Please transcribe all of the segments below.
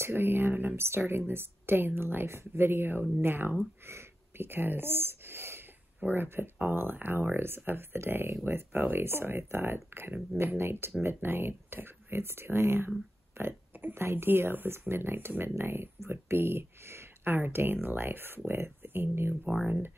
2 a.m. and I'm starting this day in the life video now because we're up at all hours of the day with Bowie. So I thought kind of midnight to midnight. Technically it's 2 a.m. But the idea was midnight to midnight would be our day in the life with a newborn.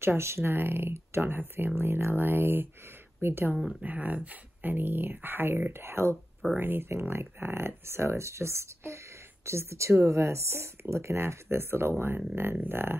Josh and I don't have family in LA. We don't have any hired help or anything like that. So it's just mm. Just the two of us looking after this little one and uh,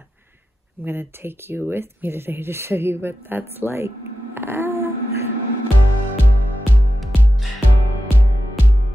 I'm gonna take you with me today to show you what that's like. Ah.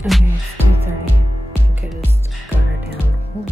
Okay, it's 2.30. I think I just got her down. Ooh,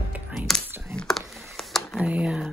like Einstein. I, uh,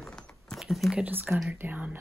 I think I just got her down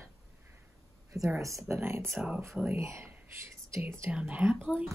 for the rest of the night, so hopefully she stays down happily.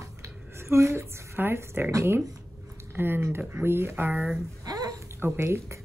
So it's 5.30 and we are awake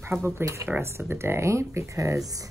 probably for the rest of the day because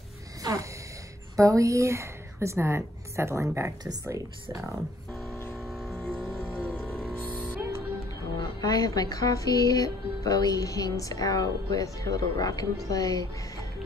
Bowie was not settling back to sleep, so. Uh, I have my coffee. Bowie hangs out with her little rock and play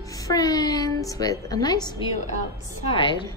friends with a nice view outside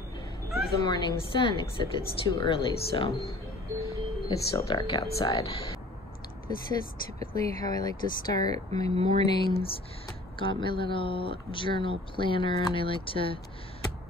of the morning sun, except it's too early, so it's still dark outside. This is typically how I like to start my mornings. Got my little journal planner and I like to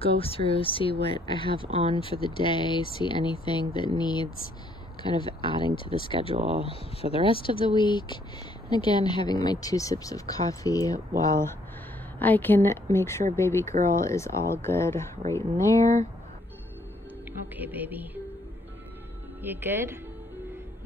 go through, see what I have on for the day, see anything that needs kind of adding to the schedule for the rest of the week. And again, having my two sips of coffee while I can make sure baby girl is all good right in there. Okay, baby. You good?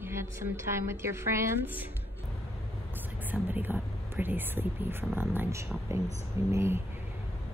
You had some time with your friends? Looks like somebody got pretty sleepy from online shopping, so we may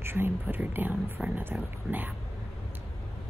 try and put her down for another little nap.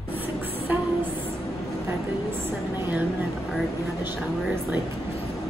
Success! Back at 7 a.m. and I've already had a shower is like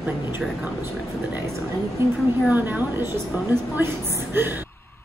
my major accomplishment for the day. So anything from here on out is just bonus points.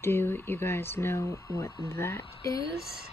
Do you guys know what that is?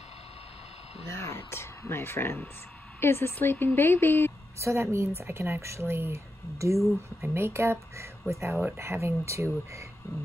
That, my friends, is a sleeping baby. So that means I can actually do my makeup without having to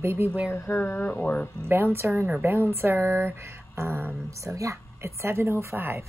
baby wear her or bounce her in her bouncer. Um, so yeah, it's 7.05.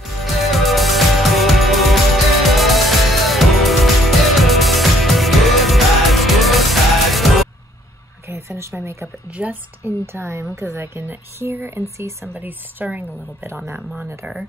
Okay, I finished my makeup just in time because I can hear and see somebody stirring a little bit on that monitor.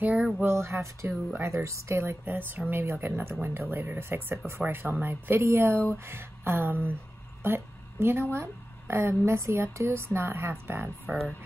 Hair will have to either stay like this or maybe I'll get another window later to fix it before I film my video. Um, but you know what? A messy updo's not half bad for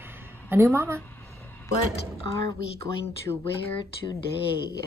a new mama. What are we going to wear today?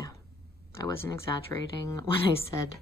I wasn't exaggerating when I said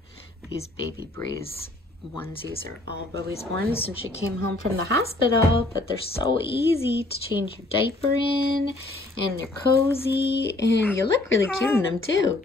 these baby breeze onesies are all Bowie's ones since she came home from the hospital, but they're so easy to change your diaper in, and they're cozy, and you look really cute in them too.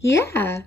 Yeah.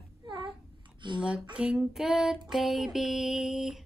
Looking good, baby.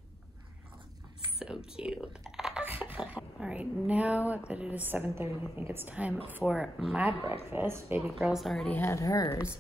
So cute. All right, now that it is 7.30, I think it's time for my breakfast. Baby girl's already had hers.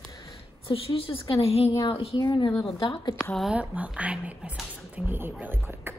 So she's just gonna hang out here in her little Dockatot while I make myself something to eat really quick.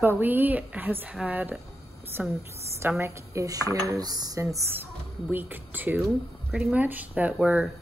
Bowie has had some stomach issues since week two, pretty much, that were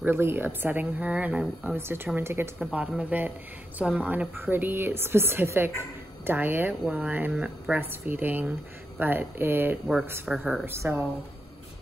really upsetting her and I, I was determined to get to the bottom of it. So I'm on a pretty specific diet while I'm breastfeeding, but it works for her. So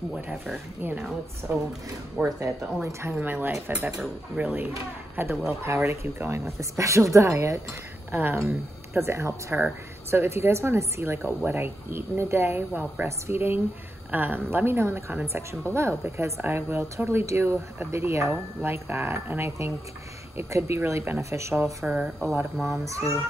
whatever, you know, it's so worth it. The only time in my life I've ever really had the willpower to keep going with a special diet because um, it helps her. So if you guys want to see like a, what I eat in a day while breastfeeding, um, let me know in the comment section below because I will totally do a video like that. And I think it could be really beneficial for a lot of moms who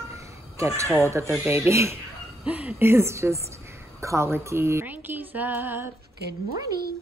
get told that their baby is just colicky. Frankie's up. Good morning.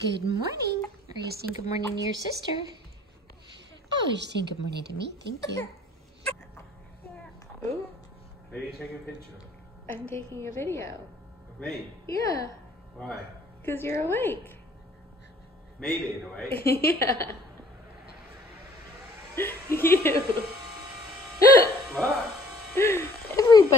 Good morning. Are you saying good morning to your sister? Oh, you're saying good morning to me. Thank you. Ooh. Are you taking a picture? I'm taking a video. Of me? Yeah. Why? Because you're awake. Maybe in a way. yeah. you.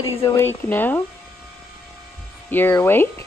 Daddy's awake now. You're awake?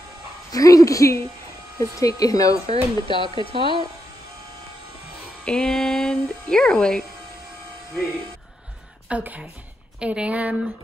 Frankie has taken over in the dog cot. And you're awake. Me? Okay, 8 a.m.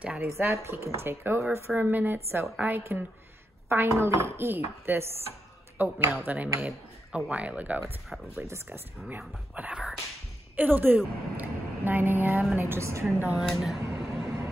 Daddy's up. He can take over for a minute so I can finally eat this oatmeal that I made a while ago. It's probably disgusting, yeah, but whatever. It'll do. 9 a.m. and I just turned on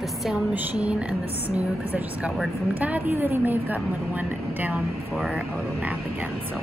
the sound machine and the snoo because I just got word from Daddy that he may have gotten one down for a little nap again. So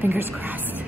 fingers crossed.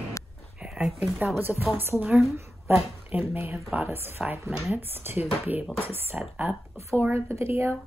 I think that was a false alarm, but it may have bought us five minutes to be able to set up for the video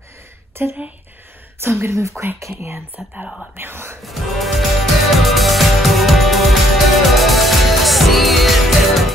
today. So I'm gonna move quick and set that all up now.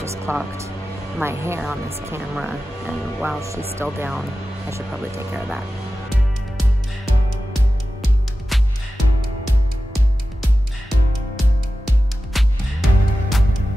Just clocked my hair on this camera and while she's still down, I should probably take care of that.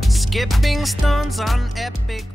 Skipping stones on epic.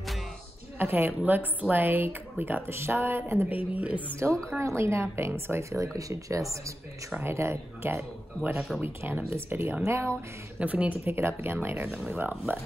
Okay, it looks like we got the shot and the baby is still currently napping. So I feel like we should just try to get whatever we can of this video now. And if we need to pick it up again later, then we will. But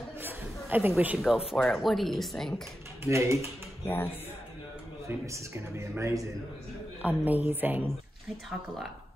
I think we should go for it. What do you think? Me? Yes. I think this is going to be amazing. Amazing. I talk a lot.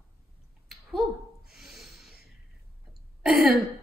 Whew.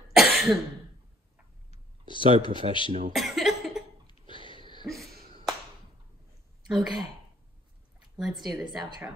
So professional. Okay, let's do this outro.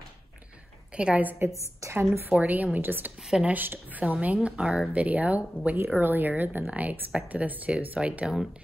Okay guys, it's 1040 and we just finished filming our video way earlier than I expected us to, so I don't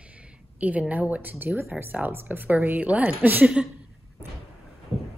even know what to do with ourselves before we eat lunch.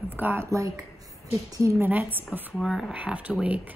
I've got like 15 minutes before I have to wake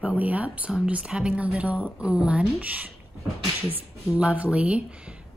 Bowie up, so I'm just having a little lunch, which is lovely.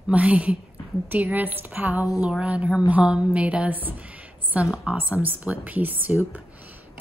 My dearest pal Laura and her mom made us some awesome split pea soup,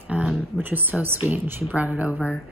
um, which was so sweet, and she brought it over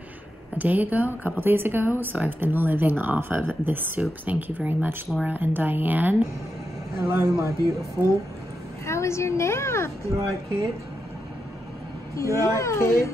a day ago, a couple days ago, so I've been living off of this soup. Thank you very much, Laura and Diane. Hello, my beautiful. Was your nap? You right, kid? You right, kid?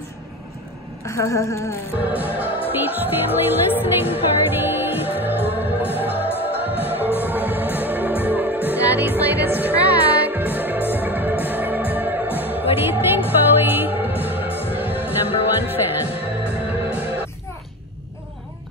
Beech family listening party. Daddy's latest track. What do you think, Bowie? Number one fan.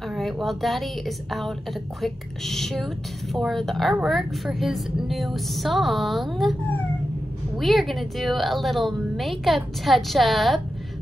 All right, while Daddy is out at a quick shoot for the artwork for his new song, we are gonna do a little makeup touch up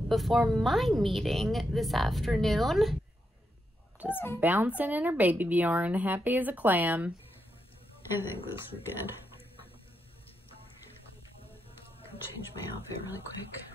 before my meeting this afternoon. Just bouncing in her baby Bjorn, happy as a clam. I think this is good. I'll change my outfit really quick.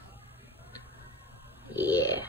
Yeah.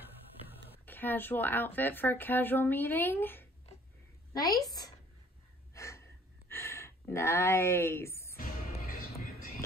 Casual outfit for a casual meeting. Nice. nice.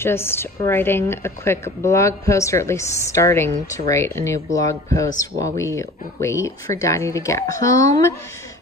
Just writing a quick blog post, or at least starting to write a new blog post while we wait for Daddy to get home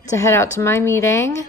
to head out to my meeting.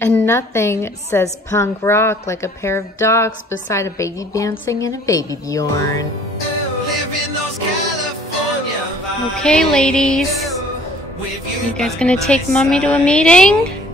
And nothing says punk rock like a pair of dogs beside a baby dancing in a baby Bjorn. Okay, ladies. You guys gonna take mommy to a meeting?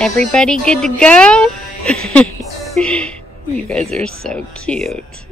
Everybody good to go? you guys are so cute.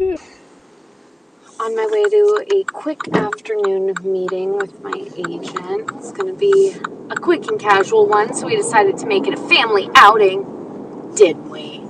On my way to a quick afternoon meeting with my agent. It's going to be a quick and casual one, so we decided to make it a family outing. Didn't we?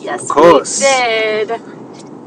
Yes, Of course. we did.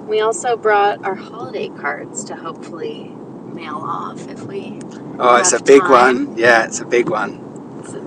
We also brought our holiday cards to hopefully mail off if we. Oh, it's a have big time. one. Yeah, it's a big one.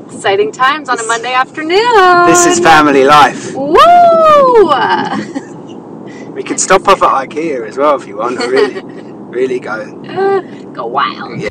It's exciting times on a Monday afternoon. This is family life. Woo! We could stop off at IKEA as well if you want to really, really go. Uh, go wild.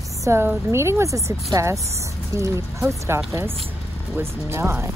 So the meeting was a success. The post office was not.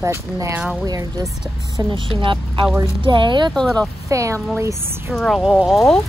But now we are just finishing up our day with a little family stroll.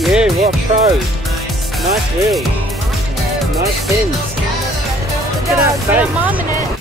Yeah, what pros? Nice wheels. Nice pins. Look at that, mom in it.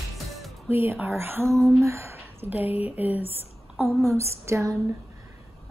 We are home. The day is almost done.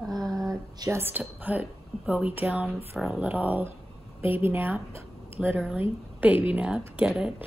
Uh, just put Bowie down for a little baby nap, literally baby nap, get it?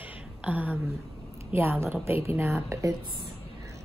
Um, yeah, a little baby nap. It's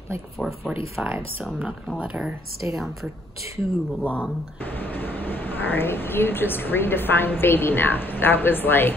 like 4.45, so I'm not gonna let her stay down for too long. All right, you just redefined baby nap. That was like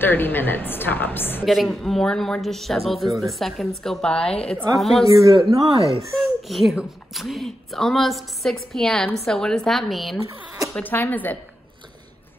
30 minutes tops. I'm getting more and more disheveled as the it. seconds go by. It's I almost, think you look nice. thank you. It's almost 6 p.m., so what does that mean? What time is it?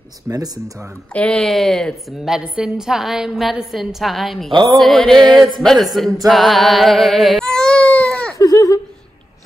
It's medicine time. It's medicine time, medicine time. Yes, Oh, it it's is medicine medicine time.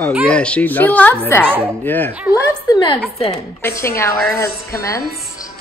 Oh yeah, she loves she loves it. medicine. Yeah. Loves the medicine. Witching hour has commenced,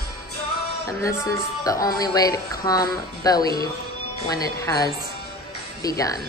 and this is the only way to calm Bowie when it has begun.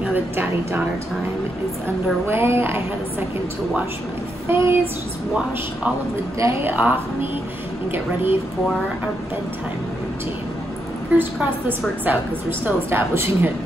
Now the daddy-daughter time is underway. I had a second to wash my face, just wash all of the day off me and get ready for our bedtime routine. Fingers crossed this works out because we're still establishing it.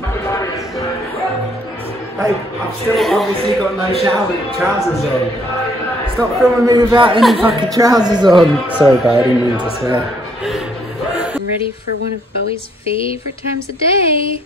Hey, I've still obviously got no shower trousers on. Stop filming me without any fucking trousers on. Sorry, but I didn't mean to swear. I'm ready for one of Bowie's favorite times of day.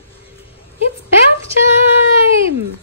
It's bath time!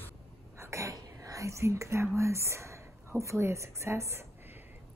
Okay, I think that was hopefully a success.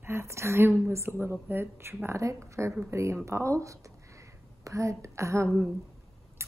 Bath time was a little bit traumatic for everybody involved, but um,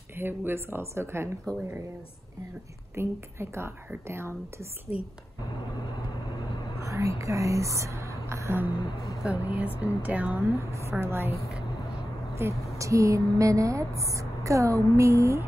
it was also kind of hilarious, and I think I got her down to sleep. All right, guys. Um, Bowie has been down for like 15 minutes. Go me.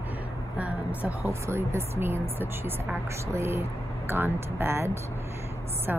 Um, so hopefully this means that she's actually gone to bed. So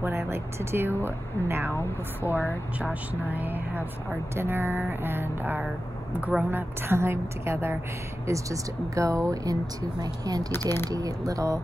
what I like to do now before Josh and I have our dinner and our grown-up time together is just go into my handy dandy little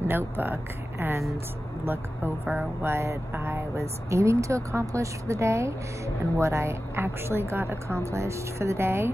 notebook and look over what I was aiming to accomplish for the day and what I actually got accomplished for the day.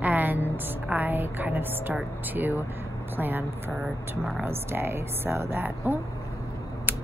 And I kind of start to plan for tomorrow's day so that oh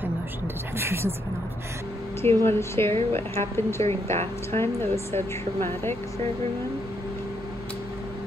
my motion detector just went off. Do you want to share what happened during bath time that was so traumatic for everyone?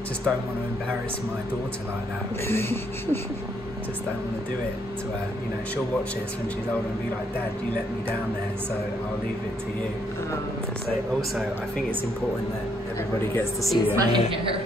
Just don't want to embarrass my daughter like that, really. Just don't want to do it to her. You know, she'll watch this when she's older and be like, Dad, you let me down there, so I'll leave it to you. Oh. So also, I think it's important that everybody gets to see her hair.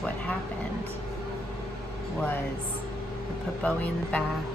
What happened was we put Bowie in the bath.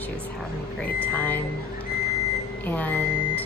She was having a great time. And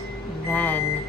then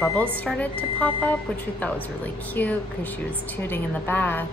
bubbles started to pop up, which we thought was really cute because she was tooting in the bath.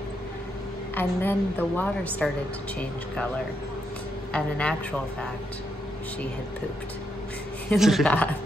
And then the water started to change color. And in actual fact, she had pooped in the bath.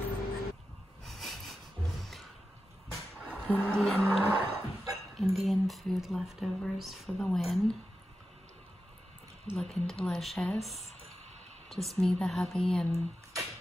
Indian Indian food leftovers for the win. Looking delicious. Just me, the hubby, and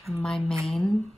my main.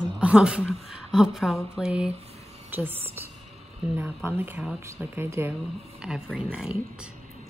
I'll, I'll probably just nap on the couch like I do every night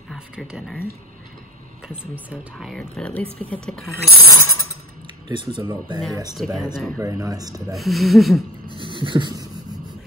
after dinner because I'm so tired. But at least we get to cuddle. This was a lot better yesterday. It's not very nice today.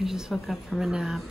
I just woke up from a nap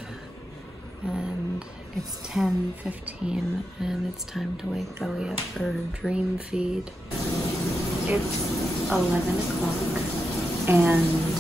and it's 10.15 and it's time to wake Bowie up for dream feed. It's 11 o'clock and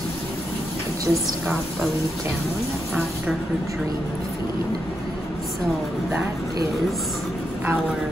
I just got Bowie down after her dream feed. So that is our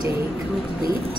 day complete.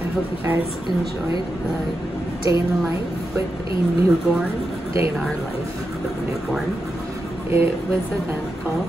I hope you guys enjoyed the day in the life with a newborn, day in our life with a newborn. It was eventful.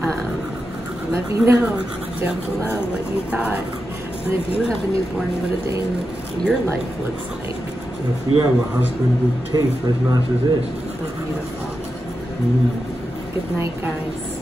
Um, let me know down below what you thought. And if you have a newborn, what a day in your life looks like. If you have a husband with teeth as nice as this. So beautiful. Mm. Good night, guys.